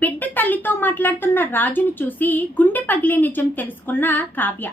బిడ్డ తల్లితో మాట్లాడుతున్న రాజును చూసి గుండె పగిలే నిజం తెలుసుకున్న కావ్య.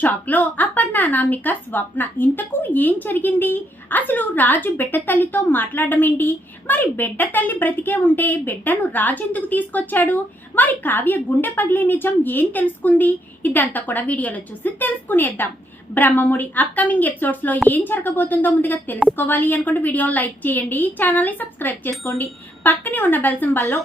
షాక్లో అపర్ణ అనామిక స్వప్న ఇంతకు ఏం జరిగింది? అసలు రాజు బిడ్డ తల్లితో మాట్లాడమేంటి? మరి బిడ్డ తల్లి బ్రతికే ఉంటే బిడ్డను రాజు ఎందుకు తీసుకొచ్చాడు? మరి కావ్య గుండె పగిలే నిజం ఏం తెలుసుకుంది? ఇదంతా కూడా వీడియోలో చూసి తెలుసుకునేద్దాం. బ్రహ్మముడి అప్కమింగ్ ఎపిసోడ్స్లో ఏం జరగబోతుందో ముందుగా తెలుసుకోవాలి అనుకుంటే వీడియోని లైక్ చేయండి ఛానల్ని సబ్స్క్రైబ్ చేసుకోండి. పక్కనే ఉన్న బెల్ వల్ల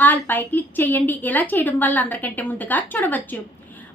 ఆల్ పై క్లిక్ చేయండి. ఇలా చేయడం వల్ల అందరికంటే ముందుగా చూడవచ్చు.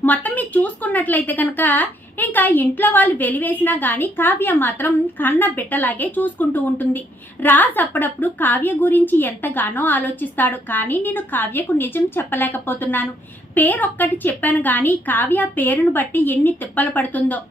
మొత్తం మీరు చూసుకున్నట్లయితే కనుక ఇంకా ఇంట్లో వాళ్ళు వెలివేసినా గానీ కావ్య మాత్రం కన్న బిడ్డలాగే చూసుకుంటూ ఉంటుంది. రాజ్ అప్పుడప్పుడు కావ్య గురించి ఎంతగానో ఆలోచిస్తాడు. కానీ నేను కావ్యకు నిజం చెప్పలేకపోతున్నాను. పేరు ఒక్కటి చెప్పాను గానీ కావ్య పేరును బట్టి ఎన్ని తిప్పలు పడుతుందో.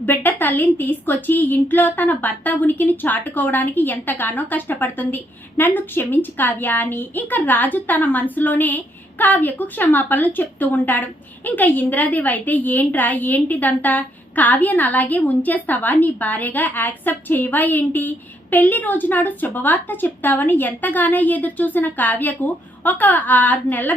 బిడ్డ తల్లిని తీసుకొచ్చి ఇంట్లో తన భర్త ఉనికిని చాటుకోవడానికి ఎంతగానో కష్టపడుతుంది. నన్ను క్షమించి కావ్య అని. ఇంకా రాజు తన మనసులోనే కావ్యకు క్షమాపణలు చెప్తూ ఉంటాడు. ఇంకా ఇంద్రాదేవి అయితే ఏంట్రా ఏంటిదంతా? కావ్యను అలాగే ఉంచేస్తావా? నీ భార్యగా యాక్సెప్ట్ చేయవా ఏంటి? పెళ్ళి రోజు నాడు శుభవార్త చెప్తావని ఎంతగానో ఎదురు చూసిన కావ్యకు ఒక ఆరు నెలల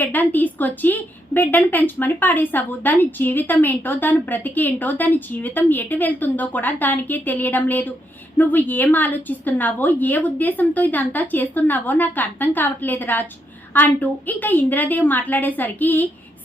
బిడ్డను తీసుకొచ్చి బిడ్డను పెంచమని పాడేశావు. దాని జీవితం ఏంటో దాని బ్రతికేంటో దాని జీవితం ఎటు వెళ్తుందో కూడా దానికే తెలియడం లేదు. నువ్వు ఏం ఆలోచిస్తున్నావో ఏ ఉద్దేశంతో ఇదంతా చేస్తున్నావో నాకు అర్థం కావట్లేదు రాజు. అంటూ ఇంకా ఇంద్రదేవ్ మాట్లాడేసరికి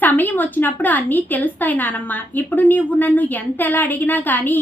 సమయం వచ్చినప్పుడు అన్నీ తెలుస్తాయి నానమ్మ. ఇప్పుడు నీవు నన్ను ఎంత ఎలా అడిగినా కానీ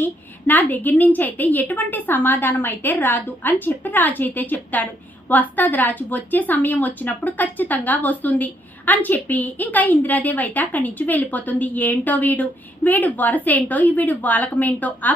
నా దగ్గర నుంచి అయితే ఎటువంటి సమాధానం అయితే రాదు అని చెప్పి రాజు అయితే చెప్తాడు. వస్తాది రాజు వచ్చే సమయం వచ్చినప్పుడు ఖచ్చితంగా వస్తుంది అని చెప్పి ఇంకా ఇందిరాదేవి అయితే అక్కడి నుంచి వెళ్ళిపోతుంది. ఏంటో వీడు? వీడు వరసేంటో ఈ వీడు వాలకమేంటో ఆ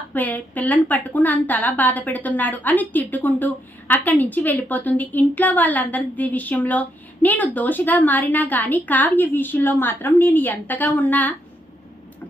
పిల్లని పట్టుకుని అంతలా బాధ పెడుతున్నాడు అని తిట్టుకుంటూ అక్కడి నుంచి వెళ్ళిపోతుంది. ఇంట్లో వాళ్ళందరి విషయంలో నేను దోషిగా మారినా గాని కావ్య విషయంలో మాత్రం నేను ఎంతగా ఉన్నా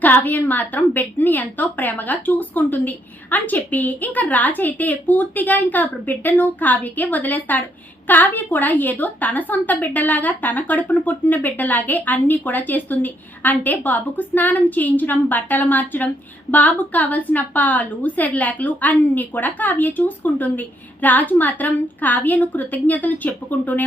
కావ్యం మాత్రం బిడ్డని ఎంతో ప్రేమగా చూసుకుంటుంది అని చెప్పి ఇంకా రాజ్ అయితే పూర్తిగా ఇంకా బిడ్డను కావ్యకే వదిలేస్తాడు. కావ్య కూడా ఏదో తన సొంత బిడ్డలాగా తన కడుపును పుట్టిన బిడ్డలాగే అన్నీ కూడా చేస్తుంది. అంటే బాబుకు స్నానం చేయించడం బట్టలు మార్చడం బాబుకు కావలసిన పాలు సెర్లాకులు అన్నీ కూడా కావ్య చూసుకుంటుంది. రాజు మాత్రం కావ్యను కృతజ్ఞతలు చెప్పుకుంటూనే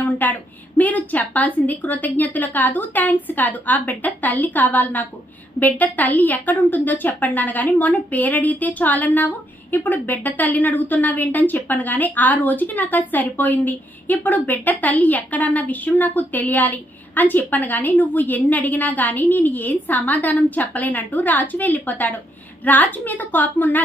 ఉంటాడు. మీరు చెప్పాల్సింది కృతజ్ఞతలు కాదు థ్యాంక్స్ కాదు. ఆ బిడ్డ తల్లి కావాలి నాకు. బిడ్డ తల్లి ఎక్కడుంటుందో చెప్పండి అనగాని మొన్న పేరు అడిగితే చాలన్నావు. ఇప్పుడు బిడ్డ తల్లిని అడుగుతున్నావేంటని చెప్పాను కానీ ఆ రోజుకి నాకు అది సరిపోయింది. ఇప్పుడు బిడ్డ తల్లి ఎక్కడన్న విషయం నాకు తెలియాలి అని చెప్పాను కానీ నువ్వు ఎన్ని అడిగినా కానీ నేను ఏం సమాధానం చెప్పలేనంటూ రాజు వెళ్ళిపోతాడు. రాజు మీద కోపం ఉన్నా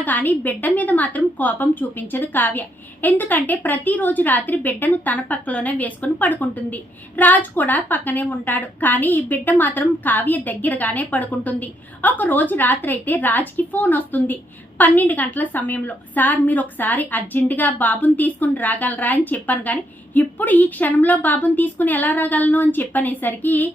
కానీ బిడ్డ మీద మాత్రం కోపం చూపించదు కావ్య. ఎందుకంటే ప్రతిరోజు రాత్రి బిడ్డను తన పక్కలోనే వేసుకుని పడుకుంటుంది. రాజు కూడా పక్కనే ఉంటాడు. కానీ ఈ బిడ్డ మాత్రం కావ్య దగ్గరగానే పడుకుంటుంది. ఒక రోజు రాత్రి అయితే రాజుకి ఫోన్ వస్తుంది. పన్నెండు గంటల సమయంలో సార్ మీరు ఒకసారి అర్జెంటుగా బాబుని తీసుకుని రాగలరా? అని చెప్పాను కానీ ఇప్పుడు ఈ క్షణంలో బాబుని తీసుకుని ఎలా రాగలను? అని చెప్పనేసరికి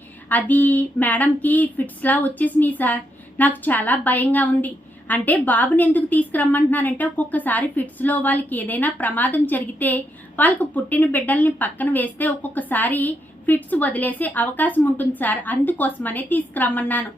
అది మేడంకి ఫిట్స్లా వచ్చేసినాయి సార్. నాకు చాలా భయంగా ఉంది. అంటే బాబుని ఎందుకు తీసుకురమ్మంటున్నానంటే ఒక్కొక్కసారి ఫిట్స్లో వాళ్ళకి ఏదైనా ప్రమాదం జరిగితే వాళ్ళకు పుట్టిన బిడ్డల్ని పక్కన వేస్తే ఒక్కొక్కసారి ఫిట్స్ వదిలేసే అవకాశం ఉంటుంది సార్. అందుకోసమనే తీసుకురమ్మన్నాను.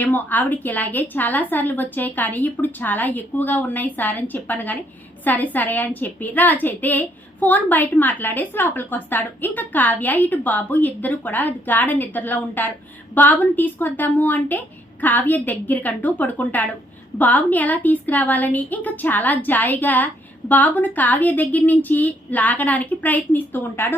ఏమో ఆవిడకి ఇలాగే చాలా సార్లు వచ్చాయి కానీ ఇప్పుడు చాలా ఎక్కువగా ఉన్నాయి సార్ అని చెప్పాను కానీ సరే సరే అని చెప్పి రాజైతే అయితే ఫోన్ బయట మాట్లాడేసి లోపలికి వస్తాడు. ఇంకా కావ్య ఇటు బాబు ఇద్దరు కూడా గాఢ నిద్రలో ఉంటారు. బాబుని తీసుకొద్దాము అంటే కావ్య దగ్గరికంటూ పడుకుంటాడు. బాబుని ఎలా తీసుకురావాలని ఇంకా చాలా జాయిగా బాబును కావ్య దగ్గర నుంచి లాగడానికి ప్రయత్నిస్తూ ఉంటాడు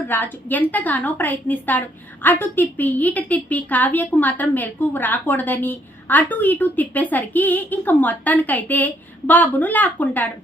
రాజు. ఎంతగానో ప్రయత్నిస్తాడు. అటు తిప్పి ఇటు తిప్పి కావ్యకు మాత్రం మెలకు రాకూడదని అటు ఇటు తిప్పేసరికి ఇంకా మొత్తానికైతే బాబును లాక్కుంటాడు.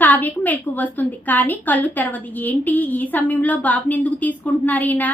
కావ్యకు మెలకు వస్తుంది. కానీ కళ్ళు తెరవదు. ఏంటి ఈ సమయంలో బాబుని ఎందుకు తీసుకుంటున్నారు ఈయన?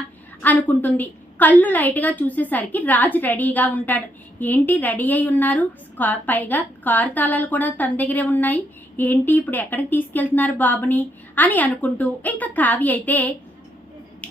అనుకుంటుంది. కళ్ళు లైట్గా చూసేసరికి రాజు రెడీగా ఉంటాడు. ఏంటి రెడీ అయి ఉన్నారు? కా- పైగా కారు తాళాలు కూడా తన దగ్గరే ఉన్నాయి. ఏంటి ఇప్పుడు ఎక్కడికి తీసుకెళ్తున్నారు బాబుని? అని అనుకుంటూ ఇంకా కావ్య అయితే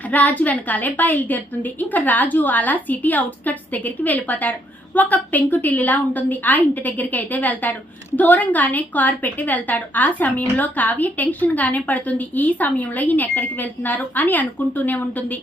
రాజు వెనకాలే బయలుదేరుతుంది. ఇంకా రాజు అలా సిటీ అవుట్స్కట్స్ దగ్గరికి వెళ్ళిపోతాడు. ఒక పెంకుటిల్లిలా ఉంటుంది. ఆ ఇంటి దగ్గరికి అయితే వెళ్తాడు. దూరంగానే కారు పెట్టి వెళ్తాడు. ఆ సమయంలో కావ్య టెన్షన్ గానే పడుతుంది. ఈ సమయంలో ఈయన ఎక్కడికి వెళ్తున్నారు అని అనుకుంటూనే ఉంటుంది.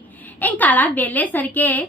ఇంకా అలా వెళ్ళేసరికే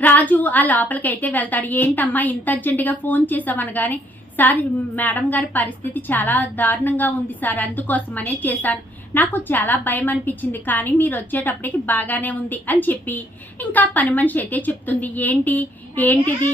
రాజు ఆ లోపలికి అయితే వెళ్తాడు. ఏంటమ్మా ఇంత అర్జెంటుగా ఫోన్ చేసామనగానే సార్ మేడం గారి పరిస్థితి చాలా దారుణంగా ఉంది సార్. అందుకోసమనే చేశాను. నాకు చాలా భయం అనిపించింది కానీ మీరు వచ్చేటప్పటికి బాగానే ఉంది అని చెప్పి ఇంకా పని మనిషి అయితే చెప్తుంది ఏంటి? ఏంటిది?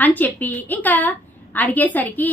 అని చెప్పి ఇంకా అడిగేసరికి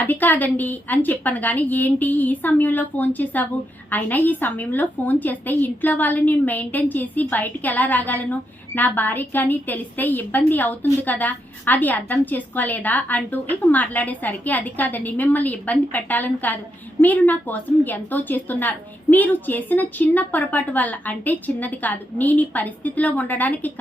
అది కాదండి అని చెప్పాను. కానీ ఏంటి ఈ సమయంలో ఫోన్ చేసావు అయినా ఈ సమయంలో ఫోన్ చేస్తే ఇంట్లో వాళ్ళని మెయింటైన్ చేసి బయటికి ఎలా రాగలను? నా భార్యకి కానీ తెలిస్తే ఇబ్బంది అవుతుంది కదా అది అర్థం చేసుకోలేదా అంటూ ఇక మాట్లాడేసరికి అది కాదండి మిమ్మల్ని ఇబ్బంది పెట్టాలని కాదు. మీరు నా కోసం ఎంతో చేస్తున్నారు. మీరు చేసిన చిన్న పొరపాటు వల్ల అంటే చిన్నది కాదు. నేను ఈ పరిస్థితిలో ఉండడానికి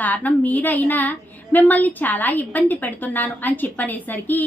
కారణం మీరైనా మిమ్మల్ని చాలా ఇబ్బంది పెడుతున్నాను అని చెప్పనేసరికి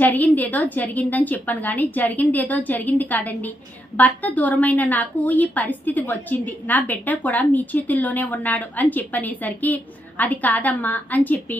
జరిగిందేదో జరిగిందని చెప్పాను కానీ జరిగిందేదో జరిగింది కాదండి. భర్త దూరమైన నాకు ఈ పరిస్థితి వచ్చింది. నా బిడ్డ కూడా మీ చేతుల్లోనే ఉన్నాడు అని చెప్పనేసరికి అది కాదమ్మా అని చెప్పి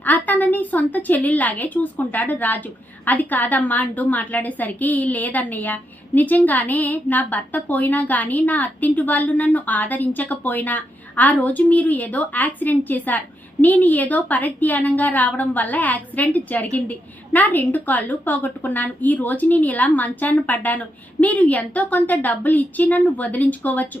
అతనని సొంత చెల్లిలాగే చూసుకుంటాడు రాజు. అది కాదమ్మా అంటూ మాట్లాడేసరికి లేదన్నయ్య నిజంగానే నా భర్త పోయినా కానీ నా అత్తింటి వాళ్ళు నన్ను ఆదరించకపోయినా ఆ రోజు మీరు ఏదో యాక్సిడెంట్ చేశారు. నేను ఏదో పరిధ్యానంగా రావడం వల్ల యాక్సిడెంట్ జరిగింది. నా రెండు కాళ్ళు పోగొట్టుకున్నాను. ఈ రోజు నేను ఇలా మంచాన్ని పడ్డాను. మీరు ఎంతో కొంత డబ్బులు ఇచ్చి నన్ను వదిలించుకోవచ్చు.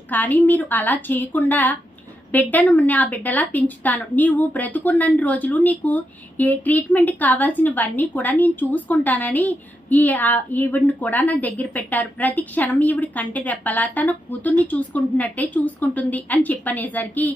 కానీ మీరు అలా చేయకుండా బిడ్డను నా బిడ్డలా పెంచుతాను. నీవు బ్రతుకున్న రోజులు నీకు ఏ ట్రీట్మెంట్ కావాల్సినవన్నీ కూడా నేను చూసుకుంటానని ఈ ఈవిడిని కూడా నా దగ్గర పెట్టారు. ప్రతి క్షణం ఈవిడి కంటి రెప్పలా తన కూతుర్ని చూసుకుంటున్నట్టే చూసుకుంటుంది అని చెప్పనేసరికి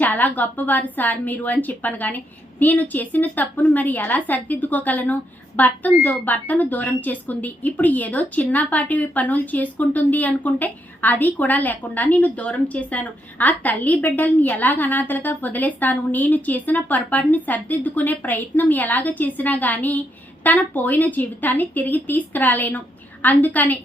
చాలా గొప్పవారు సార్ మీరు అని చెప్పాను కానీ నేను చేసిన తప్పును మరి ఎలా సరిదిద్దుకోగలను? భర్తను దో భర్తను దూరం చేసుకుంది. ఇప్పుడు ఏదో చిన్నపాటి పనులు చేసుకుంటుంది అనుకుంటే అది కూడా లేకుండా నేను దూరం చేశాను. ఆ తల్లి బిడ్డల్ని ఎలాగ అనాథలుగా వదిలేస్తాను? నేను చేసిన పొరపాటుని సరిదిద్దుకునే ప్రయత్నం ఎలాగ చేసినా కానీ తన పోయిన జీవితాన్ని తిరిగి తీసుకురాలేను. అందుకనే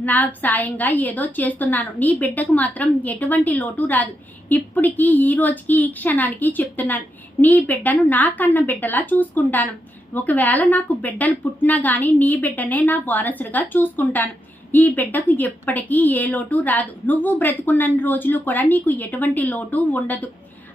నా సాయంగా ఏదో చేస్తున్నాను. నీ బిడ్డకు మాత్రం ఎటువంటి లోటు రాదు. ఇప్పటికి ఈ రోజుకి ఈ క్షణానికి చెప్తున్నాను. నీ బిడ్డను నా కన్న బిడ్డలా చూసుకుంటాను. ఒకవేళ నాకు బిడ్డలు పుట్టినా కానీ నీ బిడ్డనే నా వారసుడిగా చూసుకుంటాను. ఈ బిడ్డకు ఎప్పటికీ ఏ లోటు రాదు. నువ్వు బ్రతుకున్న రోజులు కూడా నీకు ఎటువంటి లోటు ఉండదు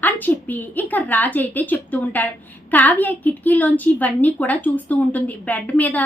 అని చెప్పి ఇంకా రాజు అయితే చెప్తూ ఉంటాడు. కావ్య కిటికీలోంచి ఇవన్నీ కూడా చూస్తూ ఉంటుంది. బెడ్ మీద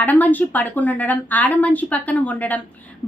ఆడమనిషి పడుకుని ఉండడం ఆడమనిషి పక్కన ఉండడం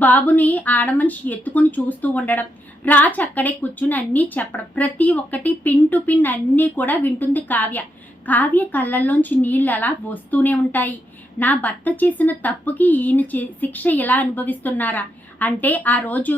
బాబుని ఆడమనిషి ఎత్తుకుని చూస్తూ ఉండడం రాజ్ అక్కడే కూర్చుని అన్నీ చెప్పడం. ప్రతి ఒక్కటి పిన్ టు పిన్ అన్నీ కూడా వింటుంది కావ్య. కావ్య కళ్ళల్లోంచి నీళ్ళు అలా వస్తూనే ఉంటాయి. నా భర్త చేసిన తప్పుకి ఈయన శిక్ష ఎలా అనుభవిస్తున్నారా? అంటే ఆ రోజు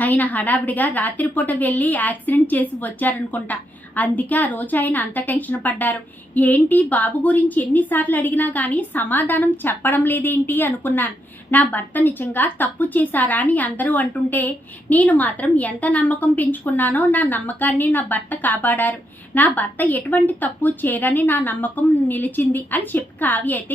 ఆయన హడావిడిగా రాత్రిపూట వెళ్ళి యాక్సిడెంట్ చేసి వచ్చారనుకుంటా. అందుకే ఆ రోజు ఆయన అంత టెన్షన్ పడ్డారు. ఏంటి బాబు గురించి ఎన్నిసార్లు అడిగినా కానీ సమాధానం చెప్పడం లేదేంటి అనుకున్నాను. నా భర్త నిజంగా తప్పు చేశారా అని అందరూ అంటుంటే నేను మాత్రం ఎంత నమ్మకం పెంచుకున్నానో నా నమ్మకాన్ని నా భర్త కాపాడారు. నా భర్త ఎటువంటి తప్పు చేయరని నా నమ్మకం నిలిచింది అని చెప్పి కావ్య అయితే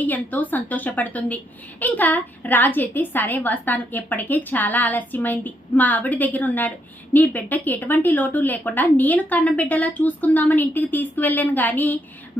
ఎంతో సంతోషపడుతుంది. ఇంకా రాజు అయితే సరే వస్తాను. ఎప్పటికే చాలా ఆలస్యమైంది. మా ఆవిడ దగ్గర ఉన్నాడు. నీ బిడ్డకి ఎటువంటి లోటు లేకుండా నేను కన్న బిడ్డలా చూసుకుందామని ఇంటికి తీసుకువెళ్ళాను కానీ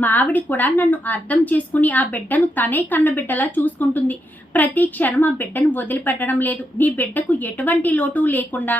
మావిడి కూడా నన్ను అర్థం చేసుకుని ఆ బిడ్డను తనే కన్న బిడ్డలా చూసుకుంటుంది. ప్రతి క్షణం ఆ బిడ్డను వదిలిపెట్టడం లేదు. నీ బిడ్డకు ఎటువంటి లోటు లేకుండా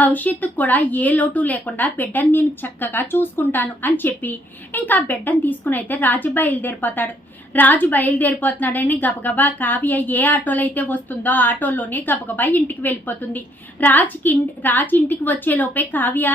భవిష్యత్తుకు కూడా ఏ లోటు లేకుండా బిడ్డను నేను చక్కగా చూసుకుంటాను అని చెప్పి ఇంకా బిడ్డను తీసుకుని అయితే రాజు బయలుదేరిపోతాడు. రాజు బయలుదేరిపోతున్నాడని గబగబా కావ్య ఏ ఆటోలో అయితే వస్తుందో ఆటోలోనే గబగబా ఇంటికి వెళ్ళిపోతుంది. రాజుకి రాజు ఇంటికి వచ్చేలోపే కావ్య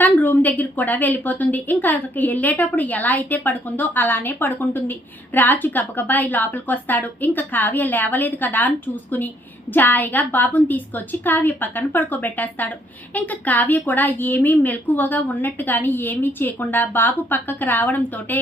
తన రూమ్ దగ్గరికి కూడా వెళ్ళిపోతుంది. ఇంకా వెళ్ళేటప్పుడు ఎలా అయితే పడుకుందో అలానే పడుకుంటుంది. రాజు గబగబా లోపలికి వస్తాడు. ఇంకా కావ్య లేవలేదు కదా అని చూసుకుని జాయిగా బాబుని తీసుకొచ్చి కావ్య పక్కన పడుకోబెట్టేస్తాడు. ఇంకా కావ్య కూడా ఏమీ మెలకువగా ఉన్నట్టు కానీ ఏమీ చేయకుండా బాబు పక్కకు రావడంతోటే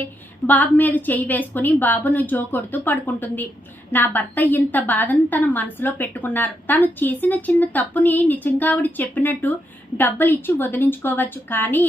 బాబు మీద చేయి వేసుకుని బాబును జోకొడుతూ పడుకుంటుంది. నా భర్త ఇంత బాధను తన మనసులో పెట్టుకున్నారు. తను చేసిన చిన్న తప్పుని నిజంగా ఆవిడ చెప్పినట్టు డబ్బులు ఇచ్చి వదిలించుకోవచ్చు. కానీ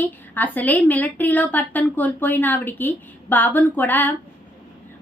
అసలే మిలిటరీలో భర్తను కోల్పోయిన ఆవిడికి బాబును కూడా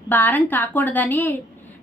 భారం కాకూడదని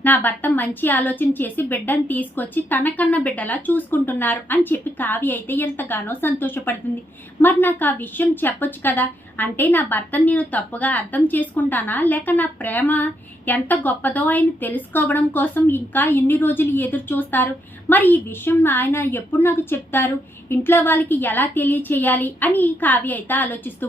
నా భర్త మంచి ఆలోచన చేసి బిడ్డను తీసుకొచ్చి తనకన్న బిడ్డలా చూసుకుంటున్నారు అని చెప్పి కావ్య అయితే ఎంతగానో సంతోషపడుతుంది. మరి నాకు ఆ విషయం చెప్పొచ్చు కదా? అంటే నా భర్తను నేను తప్పుగా అర్థం చేసుకుంటానా? లేక నా ప్రేమ ఎంత గొప్పదో ఆయన తెలుసుకోవడం కోసం ఇంకా ఎన్ని రోజులు ఎదురు చూస్తారు. మరి ఈ విషయం ఆయన ఎప్పుడు నాకు చెప్తారు? ఇంట్లో వాళ్ళకి ఎలా తెలియచేయాలి అని కావ్య అయితే ఆలోచిస్తూ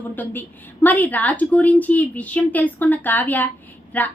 ఉంటుంది. మరి రాజు గురించి ఈ విషయం తెలుసుకున్న కావ్య రా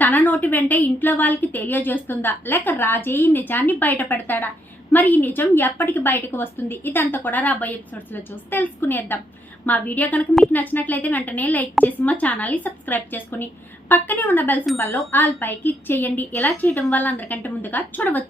తన నోటి వెంటే ఇంట్లో వాళ్ళకి తెలియజేస్తుందా? లేక రాజే ఈ నిజాన్ని బయట పెడతాడా మరి ఈ నిజం ఎప్పటికి బయటకు వస్తుంది? ఇదంతా కూడా రాబోయే ఎపిసోడ్స్లో చూసి తెలుసుకునేద్దాం. మా వీడియో కనుక మీకు నచ్చినట్లయితే వెంటనే లైక్ చేసి మా ఛానల్ని సబ్స్క్రైబ్ చేసుకుని పక్కనే ఉన్న బెల్ సింబల్లో ఆల్ పై క్లిక్ చేయండి. ఇలా చేయడం వల్ల అందరికంటే ముందుగా చూడవచ్చు.